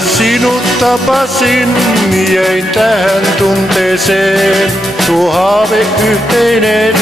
sinut tapasin, jäin tähän tunteeseen. Tuo haave yhteinen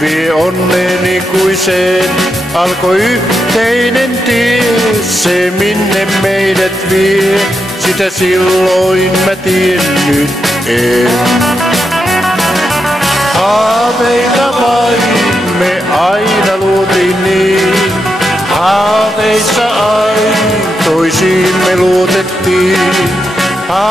vie onneen ikuiseen. Alkoi yhteinen tie, se minne meidät vie. Sitä silloin mä tiennyt en.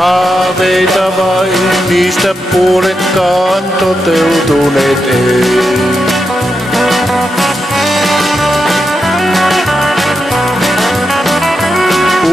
Haaveita vain, niistä puoletkaan toteutuneet ei.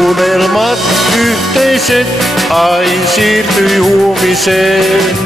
Unelmat yhteiset ain siirtyi huomiseen.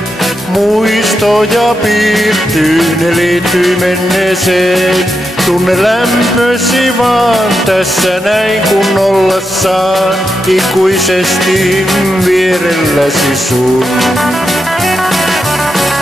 Muistoja piirtyy, ne liittyy menneeseen. Tunne lämpösi vaan tässä näin kun olla saan. Ikuisesti vierelläsi sun.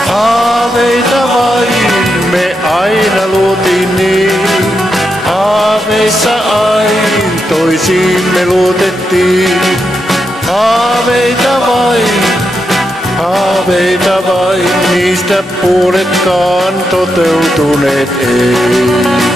Haaveita vain me aina luotiin niin. Haaveissa aina toisiimme luotettiin. Haaveita vain, haaveita vain, niistä puoletkaan toteutuneet ei.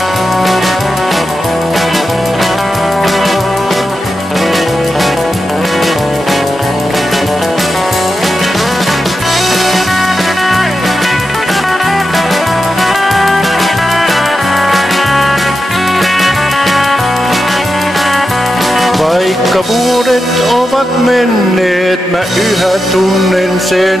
Vaikka vuodet ovat menneet, mä yhä tunnen sen,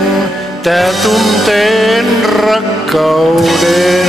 tää tunteen rakkauden.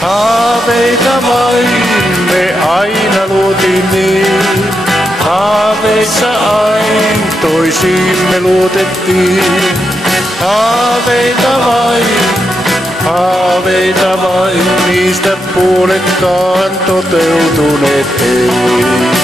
Haaveita vain me aina luotiin niin, haaveissa aina toisiimme luotettiin. Haaveita vain, Haaveita vain, niistä puoletkaan toteutuneet ei.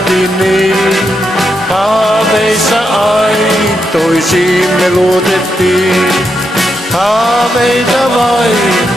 Luotiin niin. Haaveissa aina toisiimme luotettiin. Haaveita vain,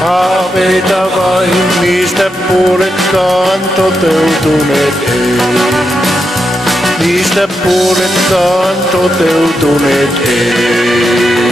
haaveita vain, niistä puoletkaan toteutuneet ei niistä puoletkaan toteutuneet ei.